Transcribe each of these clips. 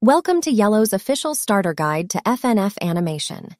Welcome to Yellow's official starter guide to FNF animation.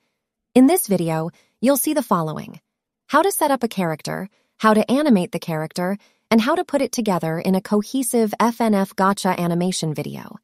In this video, you'll see the following. How to set up a character, how to animate the character, and how to put it together in a cohesive FNF Gacha animation video.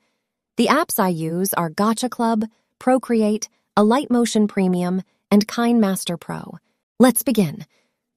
The apps I use are Gacha Club, Procreate, Alight Motion Premium, and KineMaster Pro. Let's begin.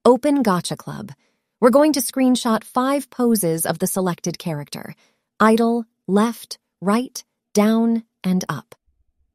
Open Gacha Club. We're going to screenshot five poses of the selected character. Idle, left, right, down, and up.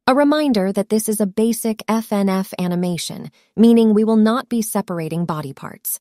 A reminder that this is a basic FNF animation, meaning we will not be separating body parts.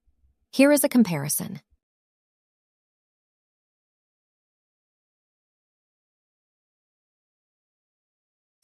Here is a comparison.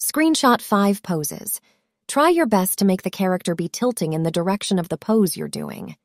Screenshot 5 poses. Try your best to make the character be tilting in the direction of the pose you're doing.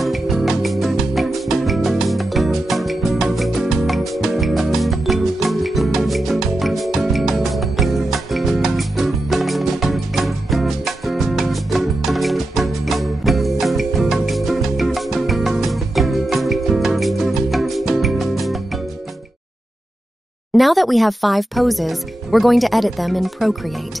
Now that we have five poses, we're going to edit them in Procreate.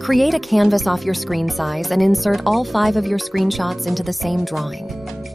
Create a canvas off your screen size and insert all five of your screenshots into the same drawing.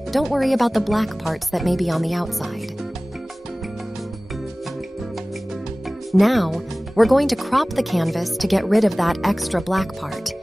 Don't worry about the black parts that may be on the outside. Now, we're going to crop the canvas to get rid of that extra black part.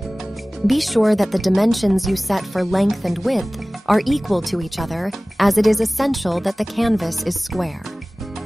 Be sure that the dimensions you set for length and width are equal to each other, as it is essential that the canvas is square.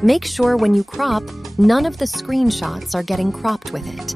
Make sure when you crop, none of the screenshots are getting cropped with it.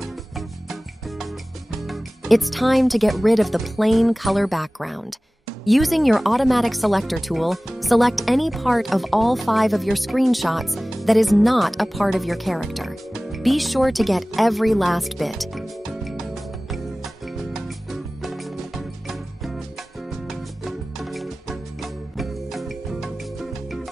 It's time to get rid of the plain color background. Using your automatic selector tool, select any part of all five of your screenshots that is not a part of your character. Be sure to get every last bit.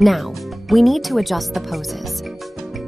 Now, we need to adjust the poses.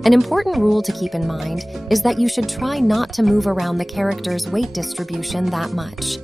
An important rule to keep in mind is that you should try not to move around the character's weight distribution that much.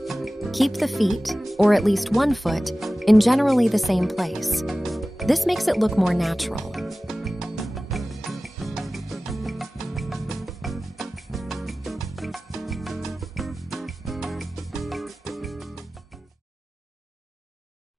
Keep the feet, or at least one foot, in generally the same place. This makes it look more natural.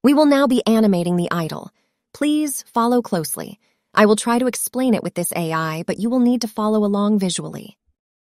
We will now be animating the idle. Please follow closely. I will try to explain it with this AI, but you will need to follow along visually.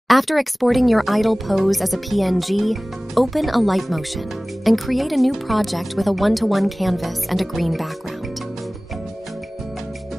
After exporting your idle pose as a PNG, open Alight Motion and create a new project with a one-to-one canvas and a green background.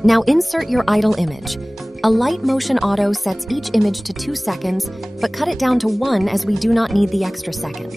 Now insert your idle image. Alight Motion Auto sets each image to two seconds, but cut it down to one as we do not need the extra second.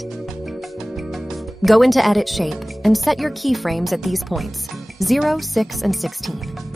Go into Edit Shape and set your keyframes at these points. 0, 6, and 16.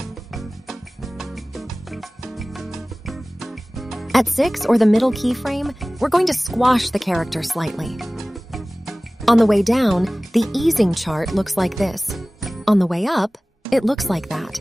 At 6, or the middle keyframe, we're going to squash the character slightly. On the way down, the easing chart looks like this. On the way up, it looks like that.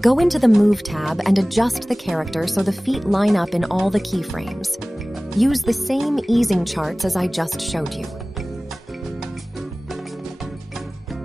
Go into the Move tab and adjust the character so the feet line up in all the keyframes. Use the same easing charts as I just showed you.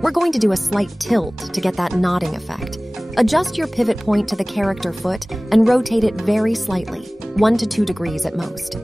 We're going to do a slight tilt to get that nodding effect. Adjust your pivot point to the character foot and rotate it very slightly, 1 to 2 degrees at most.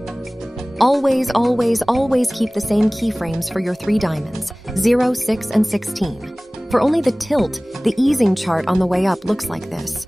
Always, always, always keep the same keyframes for your three diamonds, 0, 6, and 16. For only the tilt, the easing chart on the way up looks like this.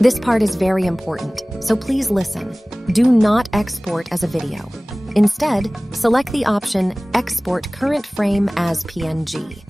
This part is very important, so please listen. Do not export as a video. Instead, select the option Export Current Frame as PNG.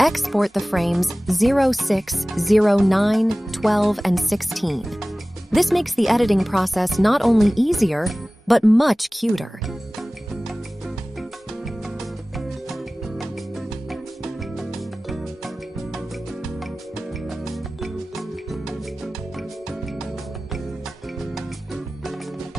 Export the frames 06, 09, 12, and 16. This makes the editing process not only easier, but much cuter.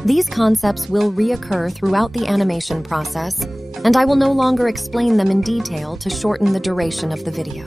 These concepts will reoccur throughout the animation process, and I will no longer explain them in detail to shorten the duration of the video.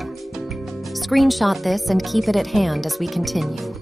Screenshot this and keep it at hand as we continue.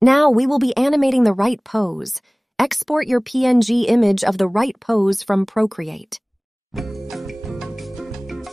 Now we will be animating the right pose. Export your PNG image of the right pose from Procreate.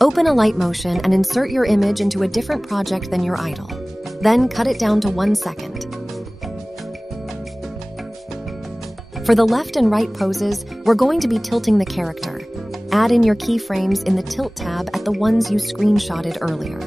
Open Alight Motion and insert your image into a different project than your idle. Then cut it down to one second. For the left and right poses, we're going to be tilting the character. Add in your keyframes in the Tilt tab at the ones you screenshotted earlier.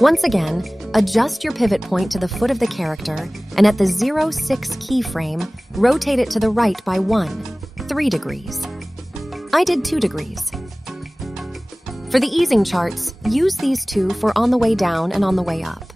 Once again, adjust your pivot point to the foot of the character, and at the 06 keyframe, rotate it to the right by 1, 3 degrees. I did 2 degrees. For the easing charts, use these two for on the way down and on the way up.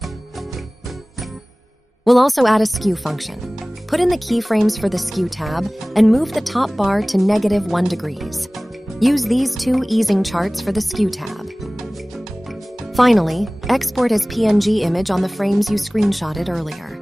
We'll also add a skew function. Put in the keyframes for the skew tab and move the top bar to negative 1 degrees. Use these two easing charts for the skew tab. Finally, export as PNG image on the frames you screenshotted earlier.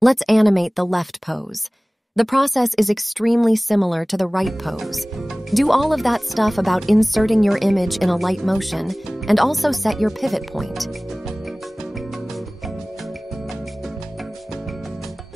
Let's animate the left pose. The process is extremely similar to the right pose. Do all of that stuff about inserting your image in Alight Motion and also set your pivot point.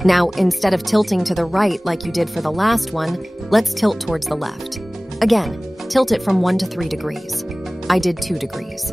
Now, instead of tilting to the right like you did for the last one, let's tilt towards the left. Again, tilt it from 1 to 3 degrees. I did 2 degrees.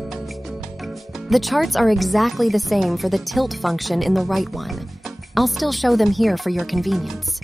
The charts are exactly the same for the tilt function in the right one. I'll still show them here for your convenience.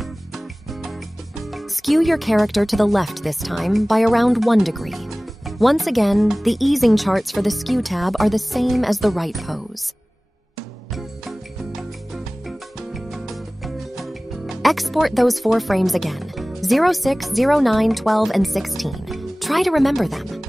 Skew your character to the left this time by around 1 degree. Once again, the easing charts for the skew tab are the same as the right pose. Export those four frames again 06, 09, 12, and 16. Try to remember them.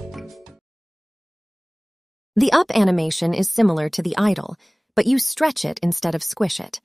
The up animation is similar to the idle, but you stretch it instead of squish it.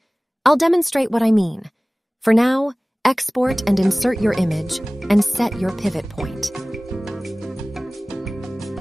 I'll demonstrate what I mean. For now, export and insert your image and set your pivot point.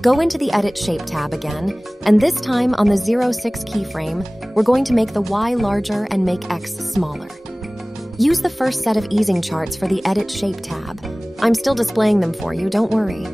Go into the Edit Shape tab again, and this time on the 06 keyframe, we're going to make the Y larger and make X smaller. Use the first set of easing charts for the Edit Shape tab. I'm still displaying them for you, don't worry.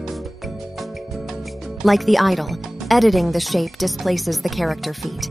Like the idle, editing the shape displaces the character feet.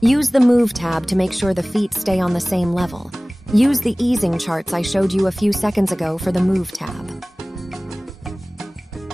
Use the Move tab to make sure the feet stay on the same level. Use the easing charts I showed you a few seconds ago for the Move tab.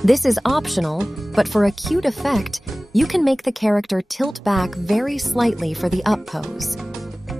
This is optional, but for a cute effect, you can make the character tilt back very slightly for the up pose.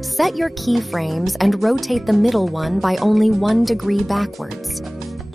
Set your keyframes and rotate the middle one by only one degree backwards.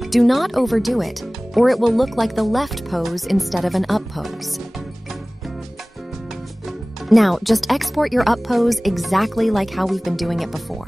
Do not overdo it, or it will look like the left pose instead of an up pose. Now, just export your up pose exactly like how we've been doing it before.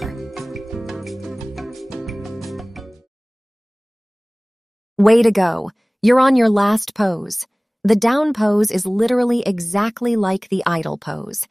Way to go! You're on your last pose. The down pose is literally exactly like the idle pose.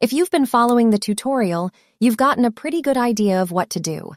If you've been following the tutorial, you've gotten a pretty good idea of what to do.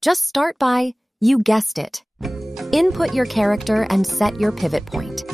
Just start by, you guessed it, input your character and set your pivot point.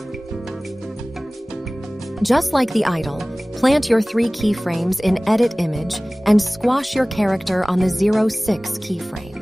Just like the idle, plant your three keyframes in Edit Image and squash your character on the 06 keyframe.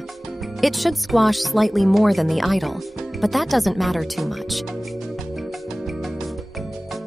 It should squash slightly more than the idle, but that doesn't matter too much.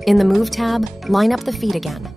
In the Move tab, line up the feet again.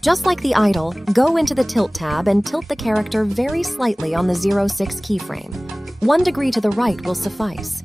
Just like the idle, go into the Tilt tab and tilt the character very slightly on the 06 keyframe. One degree to the right will suffice.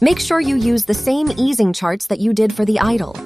Make sure you use the same easing charts that you did for the idle.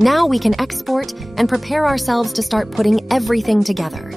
Now we can export and prepare ourselves to start putting everything together.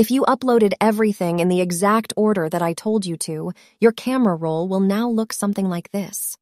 If you uploaded everything in the exact order that I told you to, your camera roll will now look something like this.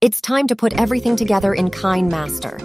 It's time to put everything together in KineMaster.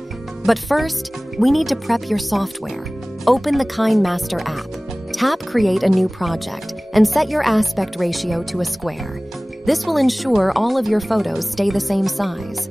But first, we need to prep your software. Open the KineMaster app. Tap Create a new project and set your aspect ratio to a square. This will ensure all of your photos stay the same size.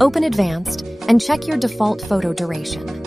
Open Advanced and check your default photo duration.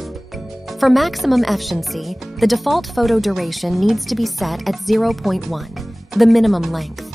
For maximum efficiency, the default photo duration needs to be set at 0.1, the minimum length.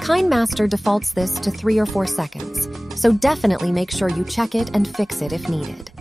KineMaster defaults this to 3 or 4 seconds, so definitely make sure you check it and fix it if needed.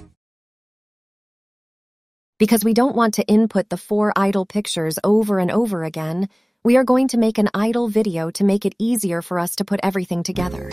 Because we don't want to input the four idle pictures over and over again, we are going to make an idle video to make it easier for us to put everything together.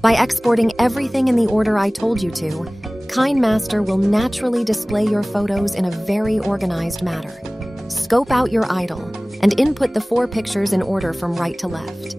By exporting everything in the order I told you to, KineMaster will naturally display your photos in a very organized manner. Scope out your idle and input the four pictures in order from right to left.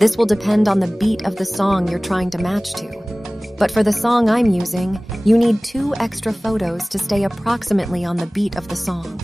This will depend on the beat of the song you're trying to match to. But for the song I'm using, you need two extra photos to stay approximately on the beat of the song.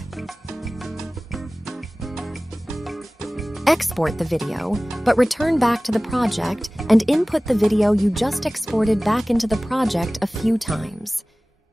Export the video, but return back to the project and input the video you just exported back into the project a few times.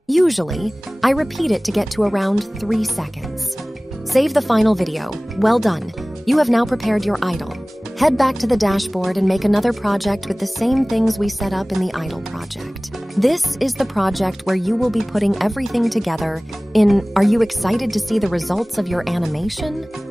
Usually, I repeat it to get to around 3 seconds. Save the final video. Well done. You have now prepared your idle. Head back to the dashboard and make another project with the same things we set up in the idle project. This is the project where you will be putting everything together in Are you excited to see the results of your animation?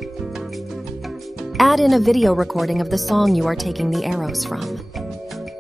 Add in a video recording of the song you are taking the arrows from.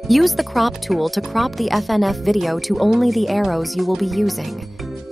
Use the crop tool to crop the FNF video to only the arrows you will be using.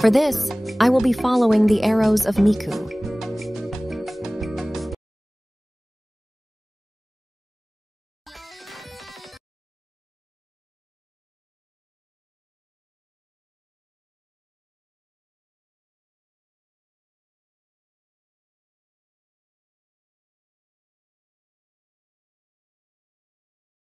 For this, I will be following the arrows of Miku.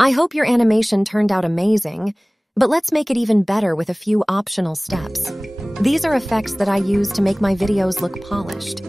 I hope your animation turned out amazing, but let's make it even better with a few optional steps. These are effects that I use to make my videos look polished.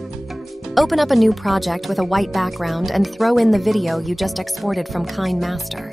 Open up a new project with a white background and throw in the video you just exported from KineMaster.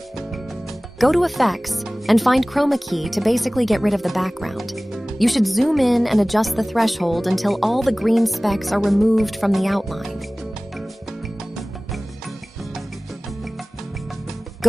Go to Effects and find Chroma Key to basically get rid of the background. You should zoom in and adjust the threshold until all the green specks are removed from the outline.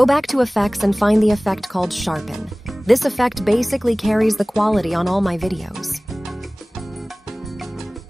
Go back to Effects and find the effect called Sharpen. This effect basically carries the quality on all my videos.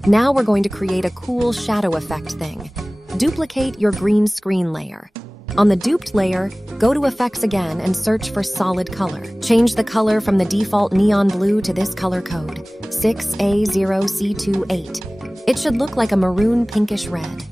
Now we're going to create a cool shadow effect thing. Duplicate your green screen layer. On the duped layer, go to Effects again and search for Solid Color. Change the color from the default neon blue to this color code, 6A0C28. It should look like a maroon pinkish red.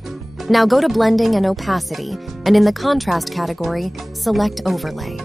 Now go to Blending and Opacity, and in the Contrast category, select Overlay.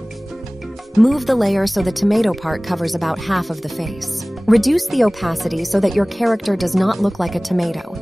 Move the layer so the tomato part covers about half of the face. Reduce the opacity so that your character does not look like a tomato.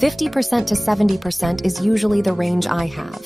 50% to 70% is usually the range I have.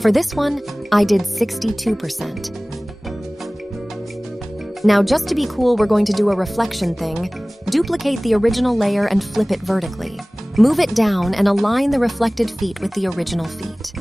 For this one, I did 62%. Now, just to be cool, we're going to do a reflection thing. Duplicate the original layer and flip it vertically. Move it down and align the reflected feet with the original feet.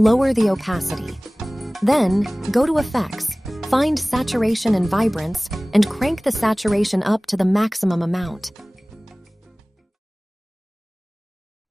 Lower the opacity. Then, go to Effects, find Saturation and Vibrance, and crank the saturation up to the maximum amount.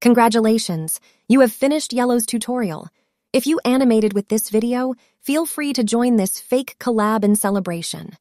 Congratulations! You have finished Yellow's tutorial. If you animated with this video, feel free to join this fake collab and celebration.